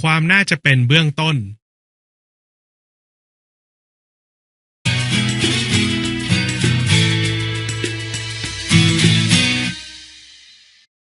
ความน่าจะเป็นเบื้องต้น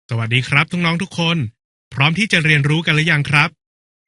สวัสดีครับทุกน้องทุกคน พร้อมที่จะเรียนรู้กันหรือยังครับ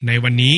ในวันนี้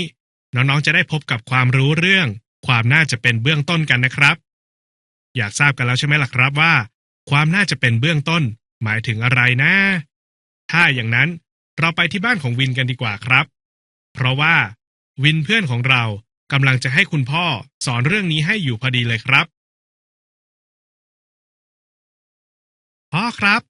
น้องๆจะได้พบกับความรู้เรื่อง ความน่าจะเป็นเบื้องต้นกันนะครับ อยากทราบกันแล้วใช่ไหมล่ะครับว่า ความน่าจะเป็นเบื้องต้น หมายถึงอะไรนะ ถ้าอย่างนั้นเราไปที่บ้านของวินกันดีกว่าครับ เพราะว่าวินเพื่อนของเรากำลังจะให้คุณพ่อสอนเรื่องนี้ให้อยู่พอดีเลยครับ พ่อครับ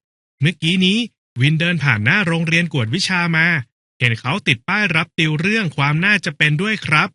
เมื่อกี้นี้วินเดินผ่านหน้าโรงเรียนกวดวิชามา เห็นเขาติดป้ายรับติวเรื่องความน่าจะเป็นด้วยครับ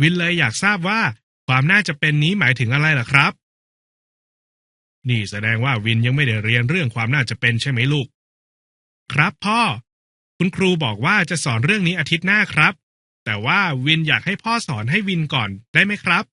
วินเลยอยากทราบว่า ความน่าจะเป็นนี้หมายถึงอะไรล่ะครับ นี่แสดงว่าวินยังไม่ได้เรียนเรื่องความน่าจะเป็นใช่ไหมลูก ครับพ่อ คุณครูบอกว่าจะสอนเรื่องนี้อาทิตย์หน้าครับ แต่ว่าวินอยากให้พ่อสอนให้วินก่อนได้ไหมครับ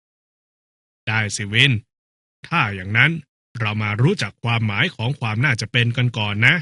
ได้สิวิน ถ้าอย่างนั้นเรามารู้จักความหมายของความน่าจะเป็นกันก่อนนะ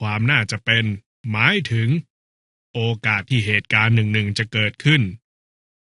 ความน่าจะเป็น หมายถึง โอกาสที่เหตุการณ์หนึ่งหนึ่งจะเกิดขึ้น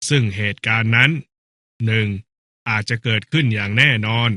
ซึ่งเหตุการณ์นั้นหนึ่งอาจจะเกิดขึ้นอย่างแน่นอน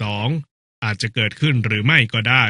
สองอาจจะเกิดขึ้นหรือไม่ก็ได้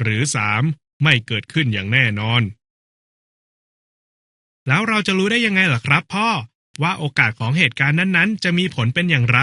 หรือสาม ไม่เกิดขึ้นอย่างแน่นอน แล้วเราจะรู้ได้ยังไงล่ะครับ พ่อว่าโอกาสของเหตุการณ์นั้นๆ จะมีผลเป็นอย่างไร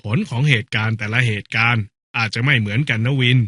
ผลของเหตุการณ์แต่ละเหตุการณ์อาจจะไม่เหมือนกันนะวิน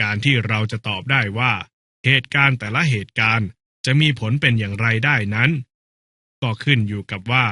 การที่เราจะตอบได้ว่า เหตุการณ์แต่ละเหตุการณ์จะมีผลเป็นอย่างไรได้นั้น ก็ขึ้นอยู่กับว่า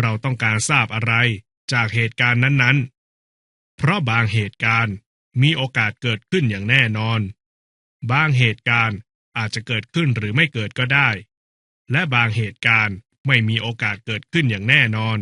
เราต้องการทราบอะไรจากเหตุการณ์นั้นๆ เพราะบางเหตุการณ์มีโอกาสเกิดขึ้นอย่างแน่นอน บางเหตุการณ์อาจจะเกิดขึ้นหรือไม่เกิดก็ได้ และบางเหตุการณ์ไม่มีโอกาสเกิดขึ้นอย่างแน่นอน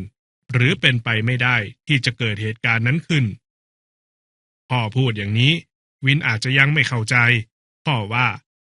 หรือเป็นไปไม่ได้ที่จะเกิดเหตุการณ์นั้นขึ้น พ่อพูดอย่างนี้ วินอาจจะยังไม่เข้าใจ พ่อว่า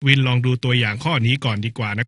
วินลองดูตัวอย่างข้อนี้ก่อนดีกว่านะ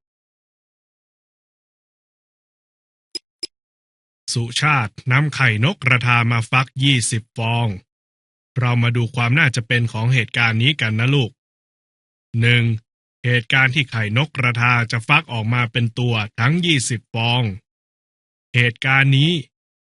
สุชาตินำไข่นกกระทามาฟักยี่สิบฟอง เรามาดูความน่าจะเป็นของเหตุการณ์นี้กันนะลูก หนึ่งเหตุการณ์ที่ไข่นกกระทาจะฟักออกมาเป็นตัวทั้งยี่สิบฟอง เหตุการณ์นี้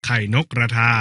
ไข่นกกระทา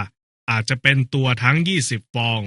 อาจจะเป็นตัวทั้งยี่สิบฟอง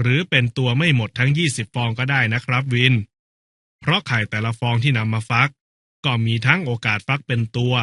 หรือเป็นตัวไม่หมดทั้งยี่สิบฟองก็ได้นะครับวิน เพราะไข่แต่ละฟองที่นำมาฟัก ก็มีทั้งโอกาสฟักเป็นตัว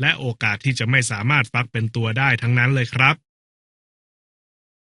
และโอกาสที่จะไม่สามารถฟักเป็นตัวได้ทั้งนั้นเลยครับ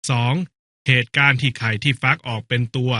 2. เหตุการณ์ที่ไข่ที่ฟักออกเป็นตัว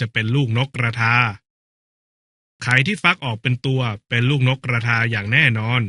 จะเป็นลูกนกกระทา ไข่ที่ฟักออกเป็นตัวเป็นลูกนกกระทาอย่างแน่นอน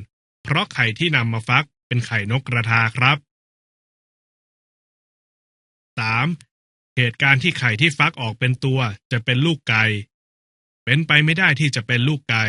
เพราะไข่ที่นำมาฟักเป็นไข่นกกระทาครับ 3. เหตุการณ์ที่ไข่ที่ฟักออกเป็นตัวจะเป็นลูกไก่ เป็นไปไม่ได้ที่จะเป็นลูกไก่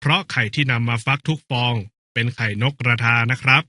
เพราะไข่ที่นำมาฟักทุกฟอง เป็นไข่นกกระทานะครับ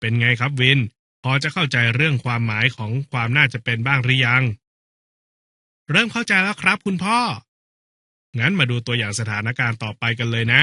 เป็นไงครับวิน พอจะเข้าใจเรื่องความหมายของความน่าจะเป็นบ้างหรือยัง เริ่มเข้าใจแล้วครับคุณพ่อ งั้นมาดูตัวอย่างสถานการณ์ต่อไปกันเลยนะ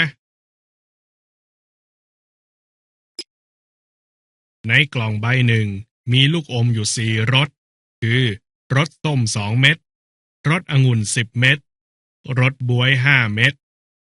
ในกล่องใบหนึ่ง มีลูกอมอยู่สี่รส คือรสส้มสองเม็ด รสองุ่นสิบเม็ด รสบวยห้าเม็ด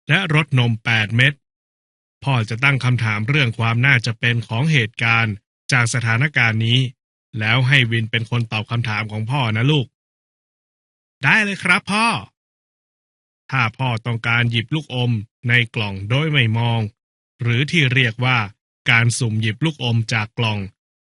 และรสนมแปดเม็ด พ่อจะตั้งคำถามเรื่องความน่าจะเป็นของเหตุการณ์จากสถานการณ์นี้ แล้วให้วินเป็นคนตอบคำถามของพ่อนะลูก ได้เลยครับพ่อ ถ้าพ่อต้องการหยิบลูกอมในกล่องโดยไม่มอง หรือที่เรียกว่าการสุ่มหยิบลูกอมจากกล่อง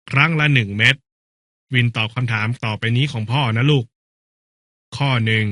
ครั้งละหนึ่งเม็ดวินตอบคำถามต่อไปนี้ของพ่อนะลูก ข้อหนึ่ง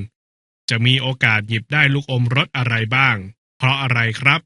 จะมีโอกาสหยิบได้ลูกอมรสอะไรบ้าง เพราะอะไรครับ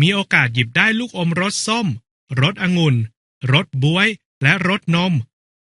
มีโอกาสหยิบได้ลูกอมรสส้ม รสองุ่น รสบวย และรสนม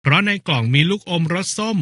เพราะในกล่องมีลูกอมรสส้ม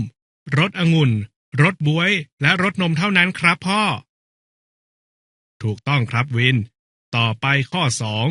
รสองุ่น รสบวย และรสนมเท่านั้นครับพ่อ ถูกต้องครับวิน ต่อไปข้อสอง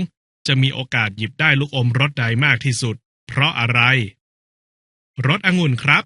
จะมีโอกาสหยิบได้ลูกอมรสใดมากที่สุด เพราะอะไร รสองุ่นครับ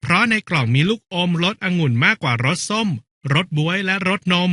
เพราะในกล่องมีลูกอมรสองุ่นมากกว่ารสส้ม รสบวยและรสนม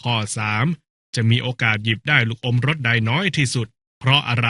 ข้อสามจะมีโอกาสหยิบได้ลูกอมรสใดน้อยที่สุด เพราะอะไร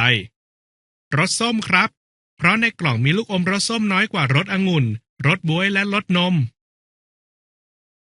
รสส้มครับ เพราะในกล่องมีลูกอมรสส้มน้อยกว่ารสองุ่น รสบวยและรสนม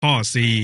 ข้ข้อ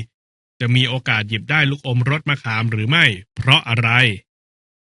4 จะมีโอกาสหยิบได้ลูกอมรสมะขามหรือไม่ เพราะอะไร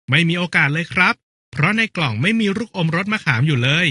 ไม่มีโอกาสเลยครับ เพราะในกล่องไม่มีลูกอมรสมะขามอยู่เลย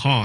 ข้อ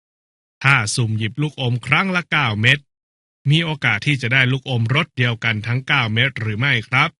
5 ถ้าสุ่มหยิบลูกอมครั้งละ 9 เม็ดมีโอกาสที่จะได้ลูกอมรสเดียวกันทั้ง 9 เม็ดหรือไม่ครับ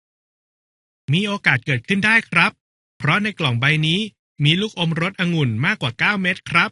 มีโอกาสเกิดขึ้นได้ครับ เพราะในกล่องใบนี้มีลูกอมรสองุ่นมากกว่า 9 เม็ดครับ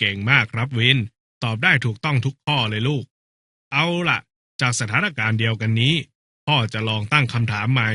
เก่งมากครับวิน ตอบได้ถูกต้องทุกข้อเลยลูก เอาล่ะ จากสถานการณ์เดียวกันนี้ พ่อจะลองตั้งคำถามใหม่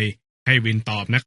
ให้วินตอบนะ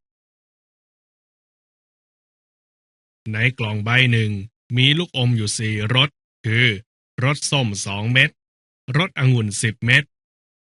ในกล่องใบหนึ่ง มีลูกอมอยู่สี่รส คือ รสส้มสองเม็ด รสองุ่นสิบเม็ด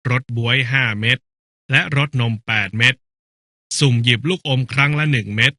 รสบวยห้าเม็ด และรสนมแปดเม็ด สุ่มหยิบลูกอมครั้งละหนึ่งเม็ด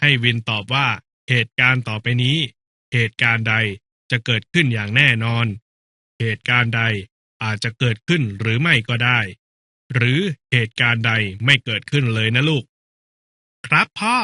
ให้วินตอบว่าเหตุการณ์ต่อไปนี้ เหตุการณ์ใด จะเกิดขึ้นอย่างแน่นอน เหตุการณ์ใดอาจจะเกิดขึ้นหรือไม่ก็ได้ หรือเหตุการณ์ใดไม่เกิดขึ้นเลยนะลูก ครับพ่อ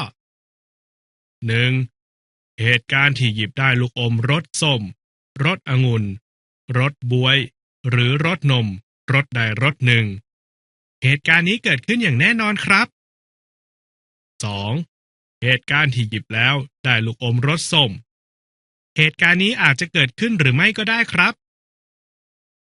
หนึ่งเหตุการณ์ที่หยิบได้ลูกอมรสส้มรสองุ่นรสบวย หรือรสนมรสใดรสหนึ่ง เหตุการณ์นี้เกิดขึ้นอย่างแน่นอนครับ 2. เหตุการณ์ที่หยิบแล้วได้ลูกอมรสส้ม เหตุการณ์นี้อาจจะเกิดขึ้นหรือไม่ก็ได้ครับ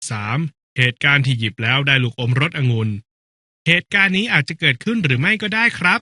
3. เหตุการณ์ที่หยิบแล้วได้ลูกอมรสองุ่นเหตุการณ์นี้อาจจะเกิดขึ้นหรือไม่ก็ได้ครับ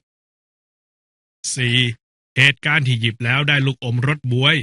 4. เหตุการณ์ที่หยิบแล้วได้ลูกอมรสบวย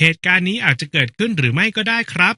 เหตุการณ์นี้อาจจะเกิดขึ้นหรือไม่ก็ได้ครับ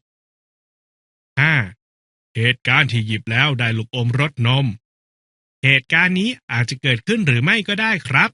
5. เหตุการณ์ที่หยิบแล้วได้ลูกอมรสนม เหตุการณ์นี้อาจจะเกิดขึ้นหรือไม่ก็ได้ครับ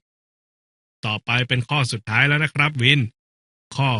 ต่อไปเป็นข้อสุดท้ายแล้วนะครับวิน ข้อ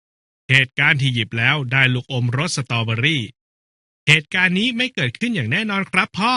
6 เหตุการณ์ที่หยิบแล้วได้ลูกอมรสสตรอเบอรี่ เหตุการณ์นี้ไม่เกิดขึ้นอย่างแน่นอนครับพ่อ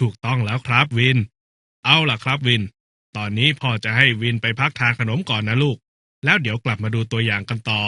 ถูกต้องแล้วครับวิน เอาล่ะครับวิน ตอนนี้พ่อจะให้วินไปพักทานขนมก่อนนะลูก แล้วเดี๋ยวกลับมาดูตัวอย่างกันต่อ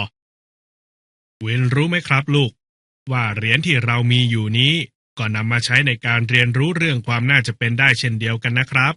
วินรู้ไหมครับลูก ว่าเหรียญที่เรามีอยู่นี้ก็นำมาใช้ในการเรียนรู้เรื่องความน่าจะเป็นได้เช่นเดียวกันนะครับ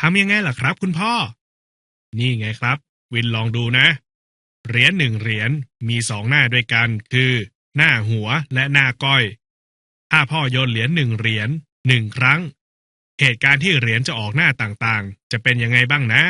ทำยังไงล่ะครับ คุณพ่อ นี่ไงครับ วินลองดูนะ เหรียญหนึ่งเหรียญมีสองหน้าด้วยกันคือ หน้าหัวและหน้าก้อย ถ้าพ่อโยนเหรียญหนึ่งเหรียญหนึ่งครั้ง เหตุการณ์ที่เหรียญจะออกหน้าต่างๆ จะเป็นยังไงบ้างนะ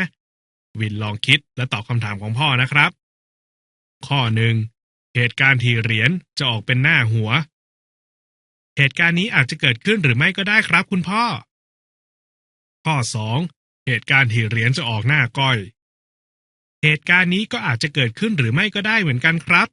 วินลองคิดและตอบคำถามของพ่อนะครับ ข้อหนึ่งเหตุการณ์ที่เหรียญจะออกเป็นหน้าหัว เหตุการณ์นี้อาจจะเกิดขึ้นหรือไม่ก็ได้ครับคุณพ่อ ข้อสองเหตุการณ์ที่เหรียญจะออกหน้าก้อย เหตุการณ์นี้ก็อาจจะเกิดขึ้นหรือไม่ก็ได้เหมือนกันครับ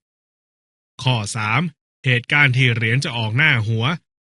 ข้อสามเหตุการณ์ที่เหรียญจะออกหน้าหัว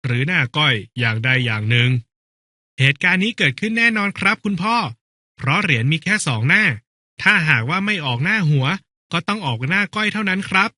หรือหน้าก้อยอย่างใดอย่างหนึ่ง เหตุการณ์นี้เกิดขึ้นแน่นอนครับคุณพ่อ เพราะเหรียญมีแค่สองหน้า ถ้าหากว่าไม่ออกหน้าหัว ก็ต้องออกหน้าก้อยเท่านั้นครับ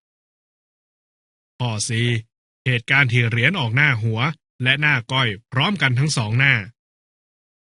ข้อ 4. เหตุการณ์ที่เหรียญออกหน้าหัว และหน้าก้อยพร้อมกันทั้งสองหน้า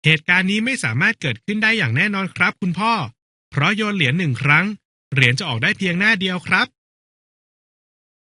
เหตุการณ์นี้ไม่สามารถเกิดขึ้นได้อย่างแน่นอนครับ คุณพ่อ เพราะโยนเหรียญหนึ่งครั้ง เหรียญจะออกได้เพียงหน้าเดียวครับ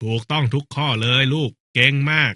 ถูกต้องทุกข้อเลยลูก เก่งมาก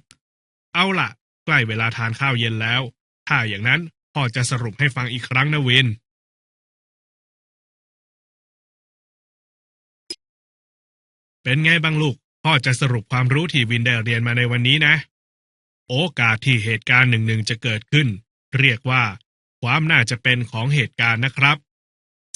เอาล่ะ ใกล้เวลาทานข้าวเย็นแล้ว ถ้าอย่างนั้นพ่อจะสรุปให้ฟังอีกครั้งนะวิน เป็นไงบ้างลูก พ่อจะสรุปความรู้ที่วินได้เรียนมาในวันนี้นะ โอกาสที่เหตุการณ์หนึ่งหนึ่งจะเกิดขึ้น เรียกว่า ความน่าจะเป็นของเหตุการณ์นะครับ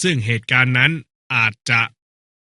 ซึ่งเหตุการณ์นั้นอาจจะ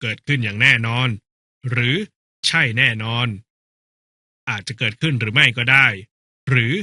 เกิดขึ้นอย่างแน่นอน หรือใช่แน่นอน อาจจะเกิดขึ้นหรือไม่ก็ได้ หรือ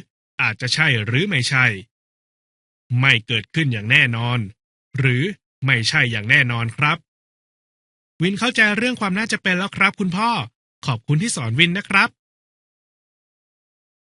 อาจจะใช่หรือไม่ใช่ ไม่เกิดขึ้นอย่างแน่นอน หรือไม่ใช่อย่างแน่นอนครับ วินเข้าใจเรื่องความน่าจะเป็นแล้วครับ คุณพ่อขอบคุณที่สอนวินนะครับ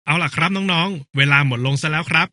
เอาล่ะครับน้องๆ เวลาหมดลงซะแล้วครับ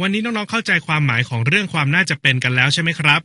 วันนี้น้องๆเข้าใจความหมายของเรื่องความน่าจะเป็นกันแล้วใช่ไหมครับ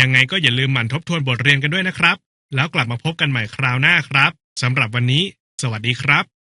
ยังไงก็อย่าลืมหมั่นทบทวนบทเรียนกันด้วยนะครับ แล้วกลับมาพบกันใหม่คราวหน้าครับสำหรับวันนี้ สวัสดีครับ